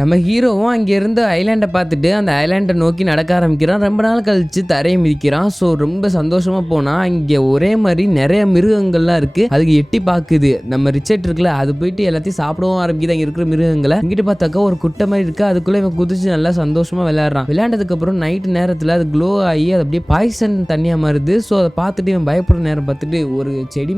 நம்ம ஹீரோவும் அங்கேருந்து ஐலாண்டை பார்த்துட்டு அந்த ஐலாண்டை நோக்கி நடக்க ஆரம்பிக்கிறான். ரொம்ப நாள் கழிச்சு தரையை மிதிக்கிறான். ஸோ ரொம்ப சந்தோஷமாக போனால் இங்கே ஒரே மாதிரி நிறைய மிருகங்கள்லாம் இருக்குது அதுக்கு எட்டி பார்க்குது. நம்ம ரிச்சர்ட் இருக்குல்ல அது போயிட்டு எல்லாத்தையும் சாப்பிடவும் ஆரம்பிக்குது. அங்கே இருக்கிற மிருகங்களை. இங்கிட்டு பார்த்தாக்கா ஒரு குட்டை மாதிரி இருக்குது அதுக்குள்ளே இவன் குதிச்சு நல்லா சந்தோஷமாக விளையாடுறான். விளையாண்டதுக்கப்புறம் நைட்டு நேரத்தில் அது க்ளோ ஆகி அது அப்படியே பாய்சன் தண்ணியாக மாறுது. ஸோ அதை பார்த்துட்டு இவன் பயப்படுற நேரம் பார்த்துட்டு ஒரு செடி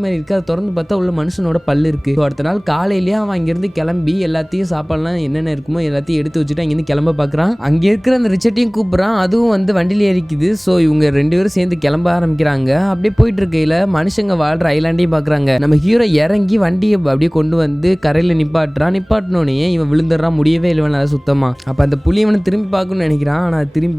மாதிரி இருக்குது அதை திறந்து பார்த்தா உள்ள மனுஷனோட பல்லு இருக்குது ஸோ அடுத்த நாள் காலையிலேயே அவன் அங்கேருந்து கிளம்பி எல்லாத்தையும் சாப்பாடுலாம் என்னென்ன இருக்குமோ எல்லாத்தையும் எடுத்து வச்சுட்டு அங்கேருந்து கிளம்ப பார்க்குறான். அங்கே இருக்கிற அந்த ரிச்சர்ட்டையும் கூப்பிட்றான். அதுவும் வந்து வண்டியில் ஏறிக்குது. ஸோ இவங்க ரெண்டு பேரும் சேர்ந்து கிளம்ப ஆரம்பிக்கிறாங்க. அப்படியே போயிட்டு இருக்கையில் மனுஷங்க வாழ்கிற ஐலாண்டையும் பார்க்குறாங்க. நம்ம ஹீரோ இறங்கி வண்டியை அப்படியே கொண்டு வந்து கரையில் நிப்பாட்டுறான். நிப்பாட்டினோடனே இவன் விழுந்துடுறான். முடியவே இல்லை சுத்தமாக அப்போ அந்த புலி இவனை திரும்பி பார்க்கணும்னு நினைக்கிறான். ஆனால் அது திரும்பி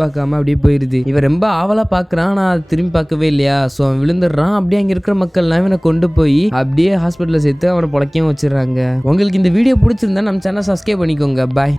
பார்க்காம அப்படியே போயிடுது இவன் ரொம்ப ஆவலாக பார்க்குறான். ஆனால் அது திரும்பி பார்க்கவே இல்லையா? ஸோ அவன் விழுந்துடுறான். அப்படியே அங்கே இருக்கிற மக்கள்லாம் இவனை கொண்டு போய் அப்படியே ஹாஸ்பிட்டலில் சேர்த்து அவனை புழைக்கவும் வச்சிடுறாங்க. உங்களுக்கு இந்த வீடியோ பிடிச்சிருந்தா நம்ம சேனல் சப்ஸ்கிரைப் பண்ணிக்கோங்க. பாய்